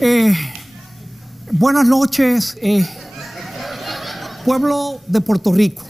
Eh, buenas noches, eh, pueblo de Puerto Rico.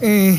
Eh,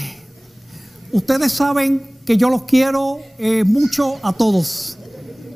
ustedes saben que yo los quiero mucho a todos.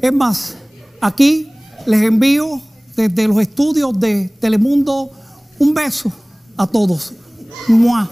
Es más, aquí les envío desde los estudios de Telemundo un beso a todos. ¡Mua!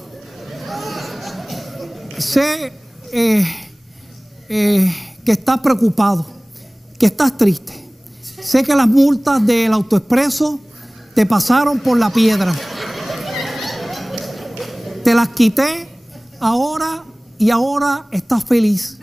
Sé que estás preocupado, que estás triste. Sé que las multas del autoexpreso te pasaron por la piedra. Te las quité ahora y ahora estás feliz.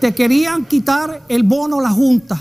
Te querían quitar el bono la Junta.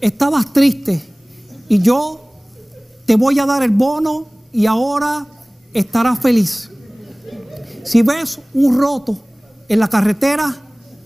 Estabas triste y yo te voy a dar el bono y ahora estarás feliz. Si ves un roto en la carretera,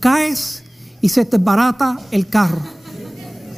caes y se te barata el carro.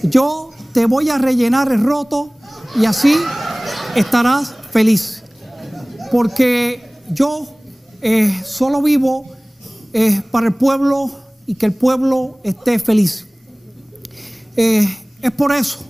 Yo te voy a rellenar el roto y así estarás feliz. Porque yo eh, solo vivo eh, para el pueblo y que el pueblo esté feliz. Eh, es por eso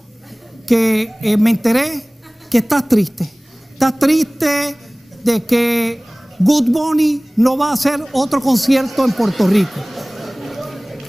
que me enteré que estás triste. Estás triste de que Good Bunny no va a hacer otro concierto en Puerto Rico.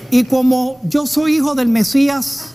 Y como yo soy hijo del Mesías,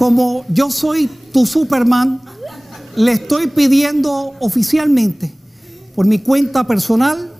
como yo soy tu Superman, le estoy pidiendo oficialmente por mi cuenta personal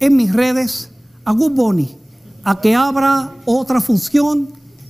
en mis redes a Good Bunny a que abra otra función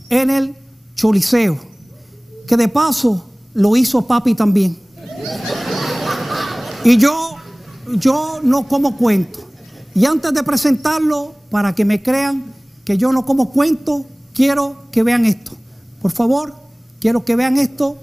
en el Choliseo, que de paso lo hizo papi también. Y yo, yo no como cuento. Y antes de presentarlo, para que me crean que yo no como cuento, quiero que vean esto. Por favor, quiero que vean esto.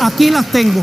Aquí las tengo.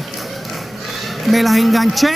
Me las enganché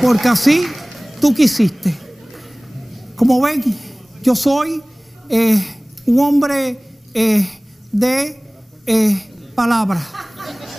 porque así tú quisiste. Como ven, yo soy eh, un hombre eh, de eh, palabra.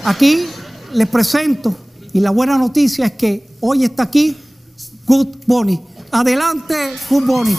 Aquí les presento y la buena noticia es que hoy está aquí Good Bunny. Adelante, Good Bunny.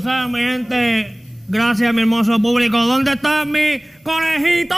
Sabes, mi gente. Gracias, mi hermoso público. ¿Dónde está mi conejito?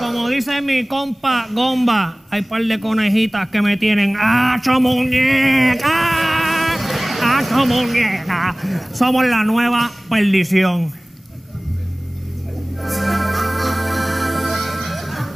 Como dice mi compa Gomba, hay un par de conejitas que me tienen. ¡Acho muñeca! ¡Acho muñeca! Somos la nueva perdición.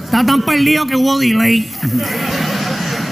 Está tan perdido que hubo delay.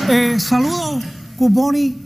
Eh, saludos, Bunny.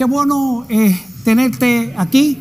Qué bueno eh, tenerte aquí.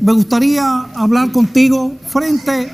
Me gustaría hablar contigo frente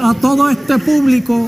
a todo este público.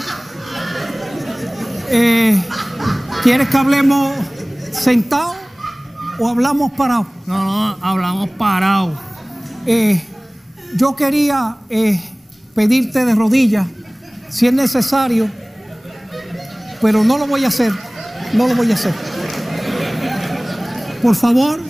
Eh, ¿Quieres que hablemos sentados o hablamos parados? No, no, hablamos parado. Eh, yo quería pedirte de rodillas, si es necesario, pero no lo voy a hacer, no lo voy a hacer. Por favor,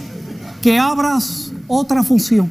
que abras otra función.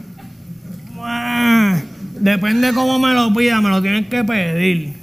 Ah, Depende cómo me lo pida, me lo tienes que pedir.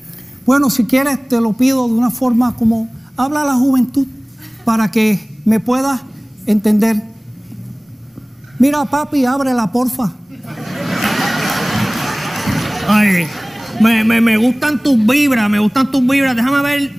Bueno, si quieres, te lo pido de una forma como habla la juventud para que me puedas entender. Mira, papi, ábrela, porfa. Ay, me, me, me gustan tus vibras, me gustan tus vibras. Déjame ver,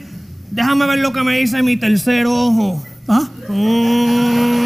déjame ver lo que me dice mi tercer ojo. ¿Ah? Mm,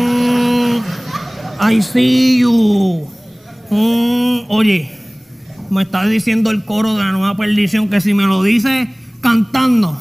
I see you. Mm, oye, me está diciendo el coro de la nueva perdición que si me lo dice cantando,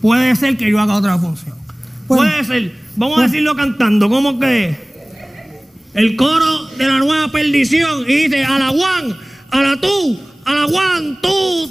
puede ser que yo haga otra función. Bueno. puede ser. Vamos a decirlo cantando. ¿Cómo que? El coro de la nueva perdición y dice a la one, a la two, a la one, two,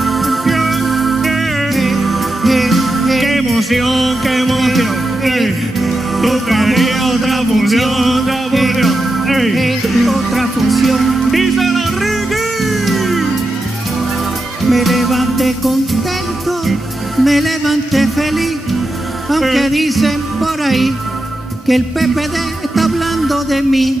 que el PPD está hablando de mí.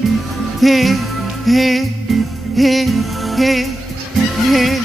Je, je, je, je, je,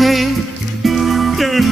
je.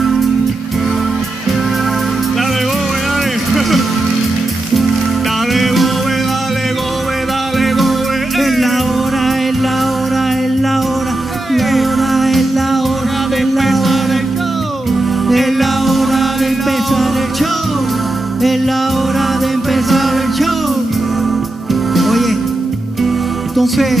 Entonces,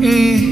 eh,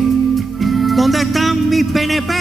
¿dónde están mis PNP?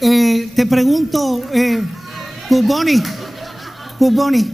Eh, te pregunto, eh, Cuboni,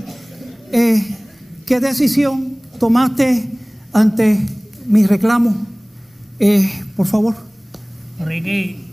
eh, ¿qué decisión tomaste ante mis reclamos? Por favor.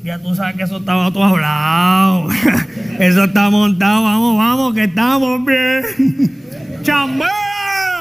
Ya tú sabes que eso estaba todo hablado. Eso está montado. Vamos, vamos, que estamos bien. ¡Chambea!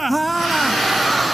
Jala,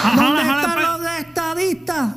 Jala, ¿Dónde jala, están pe- los de estadistas?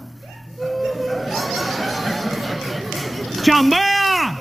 ¡Chambea!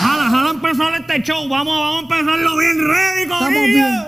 Jala, jala empezar este show. Vamos, vamos a empezarlo bien ready, Estamos bien.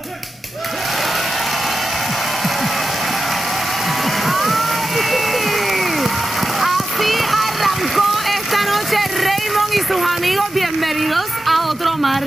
Así arrancó esta noche Raymond y sus amigos. Bienvenidos a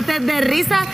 de risa.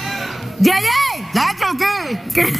¡Yeye! ¿Chacho qué? ¿Qué?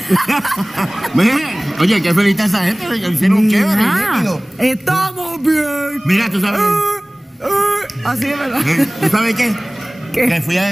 Miren, oye, qué feliz esa gente, hicieron chévere, Mira, nítido. estamos bien. Mira, tú sabes, Eh, eh, Así es verdad. eh, ¿tú sabes qué? ¿Qué? Que fui a...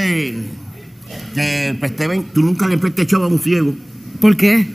Que presté, ven, tú nunca le presté show a un ciego. ¿Por qué?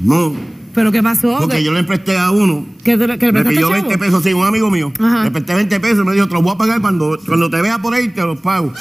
No, ¿Pero qué pasó? porque ¿Que- yo le presté a uno. que, te- que le prestaste pidió chavo? 20 pesos, sí, un amigo mío. Ajá. Le presté 20 pesos y me dijo, te los voy a pagar cuando, cuando te vea por ahí, te los pago.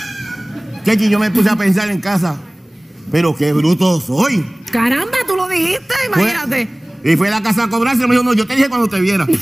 Chechi, yo me puse a pensar en casa, pero qué bruto soy. Caramba, tú lo dijiste, Fue- imagínate. y fue a la casa a cobrarse y me dijo, no, yo te dije cuando te viera.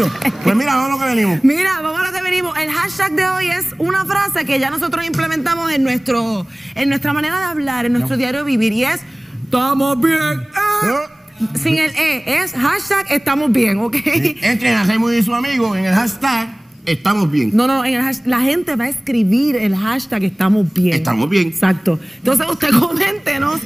pues mira, vamos a lo que venimos. Mira, vamos a lo que venimos. El hashtag de hoy es una frase que ya nosotros implementamos en nuestro, en nuestra manera de hablar, en nuestro diario vivir, y es estamos bien. eh". Sin el E, es hashtag estamos bien, ¿ok? Entren a Raymond y su amigo en el hashtag Estamos bien. No, no, en el hash- la gente va a escribir el hashtag estamos bien. Estamos bien. Exacto. Entonces usted coméntenos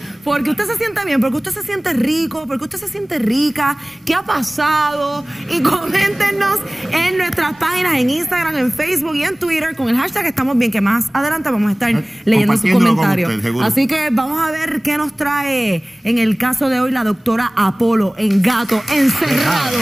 porque usted se siente bien, porque usted se siente rico, porque usted se siente rica, qué ha pasado y coméntenos en nuestras páginas en Instagram, en Facebook y en Twitter con el hashtag estamos bien, que más adelante vamos a estar leyendo sus comentarios. usted. Así que vamos a ver qué nos trae en el caso de hoy la doctora Apolo en gato encerrado.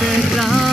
Encerrado.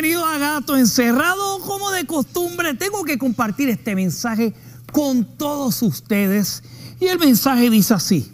Bienvenido a Gato Encerrado. Como de costumbre, tengo que compartir este mensaje con todos ustedes. Y el mensaje dice así.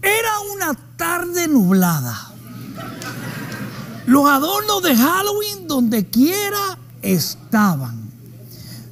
Era una tarde nublada. Los adornos de Halloween donde quiera estaban.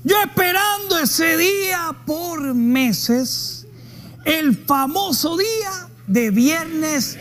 Yo esperando ese día por meses, el famoso día de viernes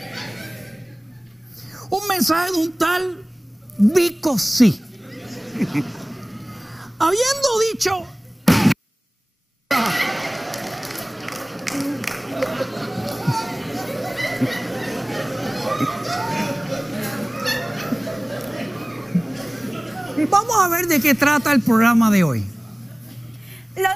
un mensaje de un tal Vico sí. Habiendo dicho. Vamos a ver de qué trata el programa de hoy.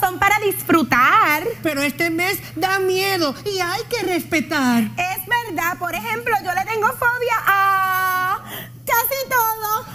Son para disfrutar. Pero este mes da miedo y hay que respetar. Es verdad, por ejemplo, yo le tengo fobia a casi todo.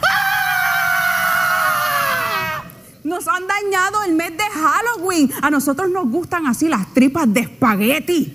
¡Ah! Nos han dañado el mes de Halloween. A nosotros nos gustan así las tripas de espagueti,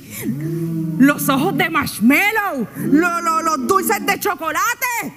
los ojos de marshmallow, lo- lo- los dulces de chocolate.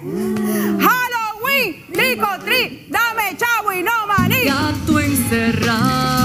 Halloween, trick or treat, dame chavo y no maní. Gato encerrado.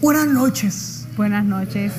Buenas noches. Buenas noches.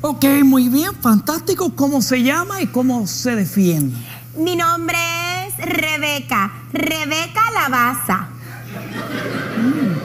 Ok, muy bien, fantástico. ¿Cómo se llama y cómo se defiende? Mi nombre Rebeca, Rebeca Lavaza.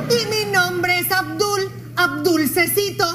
Y mi nombre es Abdul, Abdulcecito.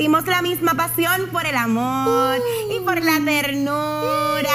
Compartimos la misma pasión por el amor y por la ternura.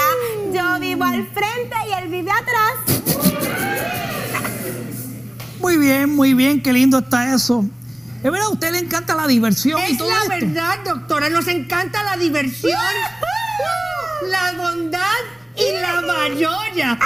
Yo vivo al frente y él vive atrás. Muy bien, muy bien, qué lindo está eso. Es verdad, a usted le encanta la diversión y Es todo la esto. verdad, doctora. Nos encanta la diversión, la bondad y la bayolla.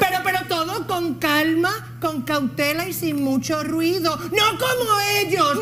Pero, pero todo con calma, con cautela y sin mucho ruido. No como ellos.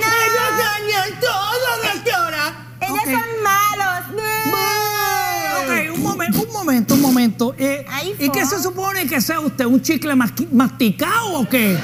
Que sea usted? ¿Un chicle masticado o qué?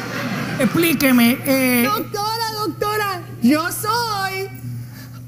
Explíqueme. eh, Doctora, doctora, yo soy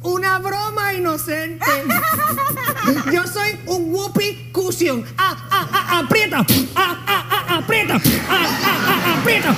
una broma inocente. Yo soy un whoopee cushion. ah, ah, ah, aprieta, ah, ah, ah, aprieta, ah, ah, ah, aprieta.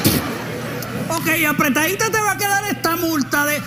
Ok, apretadita te va a quedar esta multa de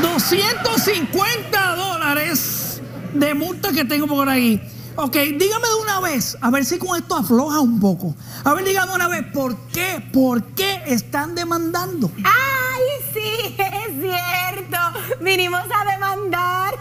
250 dólares de multa que tengo por ahí. Ok, dígame de una vez, a ver si con esto afloja un poco. A ver, dígame una vez, ¿por qué, por qué están demandando? ¡Ay, sí! Es cierto. Vinimos a demandar.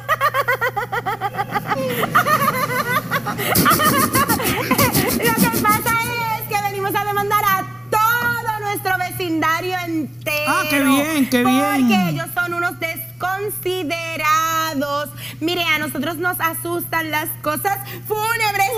Lo que pasa es que venimos a demandar a todo nuestro vecindario entero. Ah, qué bien, qué bien. Porque ellos son unos desconsiderados. Mire, a nosotros nos asustan las cosas fúnebres.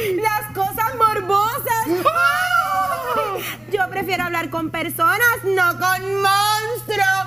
¡Ay! Las cosas morbosas. ¡Ay! Yo prefiero hablar con personas, no con monstruos.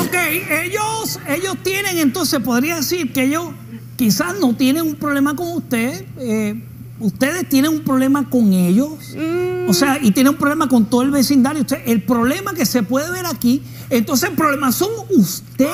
Ok, ellos, ellos tienen, entonces podría decir que ellos quizás no tienen un problema con usted. eh, ustedes tienen un problema con ellos. O sea, y tienen un problema con todo el vecindario. Usted- el problema que se puede ver aquí, entonces el problema son ustedes.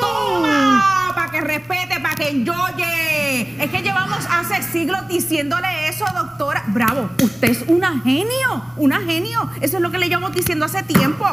¡Toma! Para que respete, para que enjoye. Es que llevamos hace siglos diciéndole eso, doctora. Bravo, usted es una genio, una genio. Eso es lo que le llevamos diciendo hace tiempo.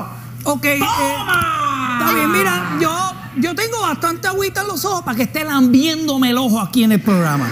Ok, eh, está bien, mira, yo, yo tengo bastante agüita en los ojos para que esté lambiéndome el ojo aquí en el programa.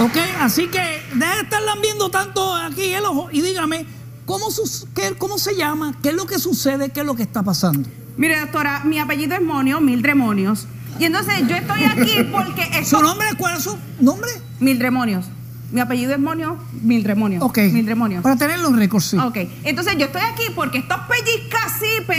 Ok, así que deje de estar lambiendo tanto aquí el ojo y dígame, ¿cómo, sus- qué- ¿cómo se llama? ¿Qué es lo que sucede? ¿Qué es lo que está pasando? Mire, doctora, mi apellido es Monio, Mildred Monios. Y entonces yo estoy aquí porque ¿Su nombre? ¿Cuál es su nombre? Mildred Monios. Mi apellido es Monio, Mildred Monios. Ok. Mildred Monios. Para tener los récords, sí. Ok, entonces yo estoy aquí porque estos pellizcacipes,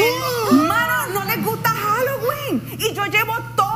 ¡Oh! mano, no les gusta Halloween. Y yo llevo todo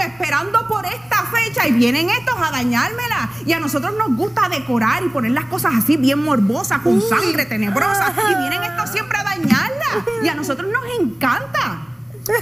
esperando por esta fecha y vienen estos a dañármela. Y a nosotros nos gusta decorar y poner las cosas así bien morbosas, con sangre tenebrosa. Y vienen estos siempre a dañarla. Y a nosotros nos encanta.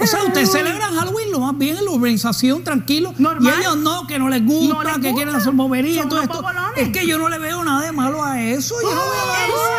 O sea, ustedes celebran Halloween lo más bien en la urbanización, tranquilo. Normal. Y ellos no, que no les gusta, No les que quieren hacer bobería y todo esto. popolones. Es que yo no le veo nada de malo a eso. Yo no veo nada de Doctora,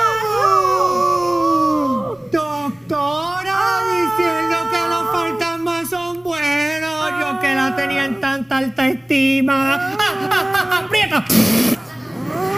alta estima. ¡Ah, ah, ah, ¡Aprieta!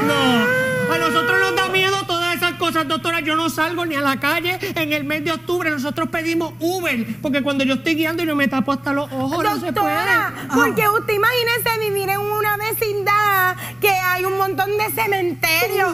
No, a nosotros nos da miedo todas esas cosas, doctora. Yo no salgo ni a la calle en el mes de octubre. Nosotros pedimos Uber, porque cuando yo estoy guiando yo me tapo hasta los ojos, no se puede. Doctora, porque usted imagínese vivir en una vecindad que hay un montón de cementerios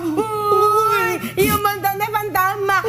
y un montón de fantasmas.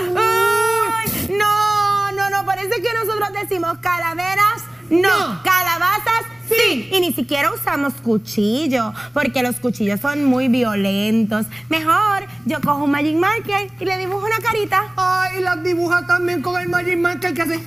No, no, no, es que nosotros decimos calaveras, no, No. calabazas, sí. Y ni siquiera usamos cuchillo, porque los cuchillos son muy violentos. Mejor yo cojo un Magic Marker y le dibujo una carita. Ay, las dibuja también con el Magic Marker que hace.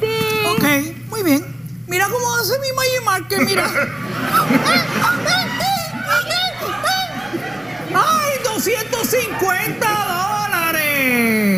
Sí. Ok, muy bien. Mira cómo hace mi Magic Marker, mira. ¡Ay, 250 dólares!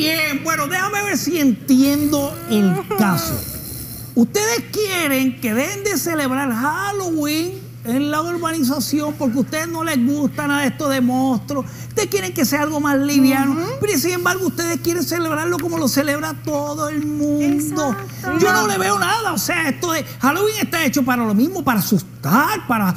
¡Qué bien! Bueno, déjame ver si entiendo el caso. Ustedes quieren que dejen de celebrar Halloween en la urbanización porque a ustedes no les gusta nada de esto de monstruos. Ustedes quieren que sea algo más liviano. Pero sin embargo, ustedes quieren celebrarlo como lo celebra todo el mundo. Exacto. Yo no le veo nada. O sea, esto de Halloween está hecho para lo mismo, para asustar, para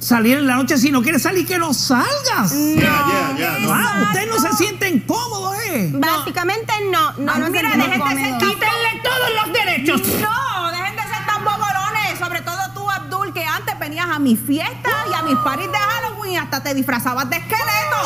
salir en la noche. Si no quieres salir, que no salgas. Ya, ya, ya. no. Ah, ustedes no se sienten cómodos, Básicamente no, no mira, sentimos dejen de ser. Quítenle todos los derechos. No, dejen de ser tan bobolones. Sobre todo tú, Abdul, que antes venías a mis fiestas y a mis parties de Halloween y hasta te disfrazabas de esqueleto.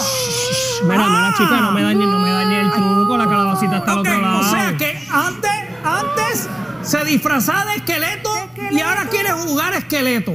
Mira, mira, chica, no me dañe, no me dañe el truco. La calabacita está al otro lado. o sea que antes, antes se disfrazaba de esqueleto, y ahora quiere jugar esqueleto.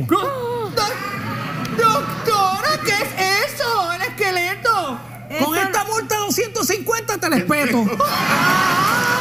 Doctora, ¿qué es eso? El esqueleto. Con esta multa de 250 te respeto. ¡Qué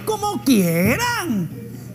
como quieran.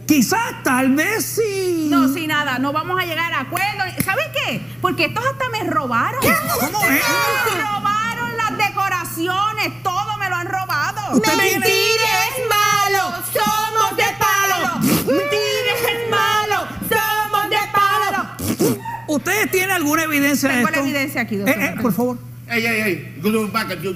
Quizás, tal vez sí. No, sí, nada, no vamos a llegar a acuerdo. ¿Sabes qué? Porque estos hasta me robaron. ¿Cómo es? Me robaron las decoraciones, todo me lo han robado. Mentira es malo, somos de palo. Mentira es malo, somos de palo. ¿Ustedes tienen alguna evidencia de Tengo esto? la evidencia aquí, doctor. Eh, eh, por favor. Ey, ey, ey. Go back at your.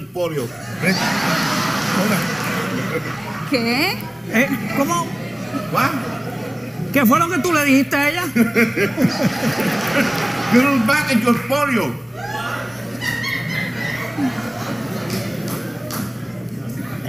¿Eh? ¿Qué? Eh, ¿Cómo? What? ¿Qué fue lo que tú le dijiste a ella? Go back at your polio.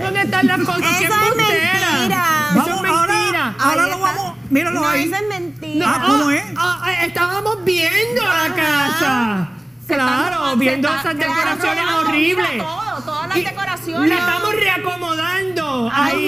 ¿Dónde están las cosas? ¡Qué Eso es mentira. Eso Vamos, es mentira. ahora, ahora Ahí lo está. vamos. Míralo No, ahí. eso es mentira. Ah, ¿cómo es? Ah, ah, estábamos viendo la casa. Claro, viendo está- esas decoraciones horribles. todo, todas las Y decoraciones. La estamos reacomodando.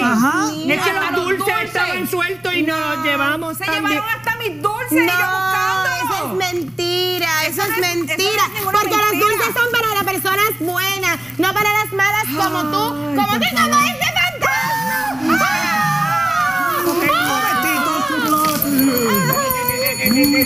Ajá. Es que los los dulces dulces. estaban sueltos y nos los llevamos Se también. llevaron hasta mis dulces No, y yo buscando. eso es mentira, eso, Eso es eso no mentira. es porque mentira. dulces son para las personas buenas, no para las malas como tú, como tú, como este fantasma.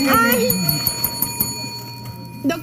Ay.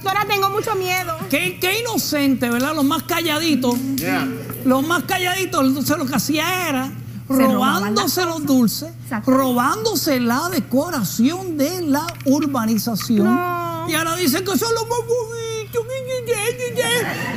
Doctora, tengo mucho miedo. Qué, qué inocente, ¿verdad? Los más calladitos. Yeah. Los más calladitos, entonces lo que hacía era robándose los dulces, robándose la decoración de la urbanización. No. Y ahora dicen que son los más bonitos,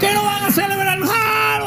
que no van a celebrar Doctora.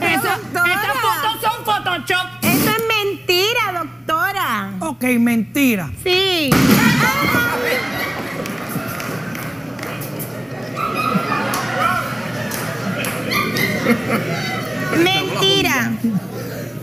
estas fotos son Photoshop. Eso es mentira, doctora. Ok, mentira. Sí. Mentira.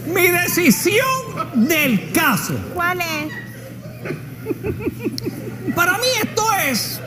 Mi decisión del caso. ¿Cuál es? Para mí esto es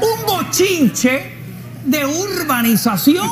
un bochinche de urbanización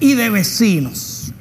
y de vecinos.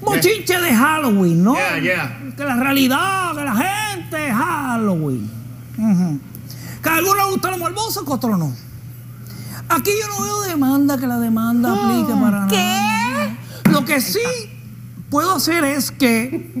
Bochinche de Halloween, ¿no? Yeah, yeah. Que la realidad, que la gente es Halloween. Que a algunos les gusta lo morboso, que a otros no. Aquí yo no veo demanda que la demanda aplique para ¿Qué? nada. Lo que sí puedo hacer es que.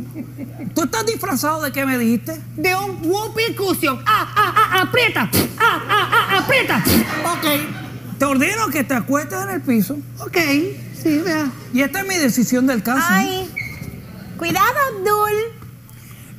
¿Tú estás disfrazado de qué me dijiste? De un whoopee cushion. ¡Ah, ah, ah! ¡Aprieta! ¡Ah, ah, ah! ¡Aprieta! Ok, te ordeno que te acuestes en el piso. Ok, sí, vea. Y esta es mi decisión del caso. Ay. Cuidado, Abdul.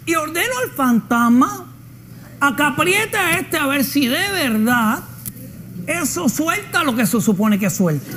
Y ordeno al fantasma a que apriete a este a ver si de verdad eso suelta lo que se supone que suelta.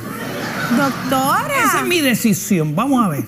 Doctora. Esa es mi decisión. Vamos a ver.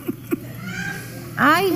Ay.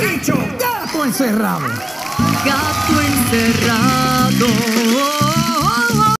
Dicho, gato encerrado. Gato encerrado.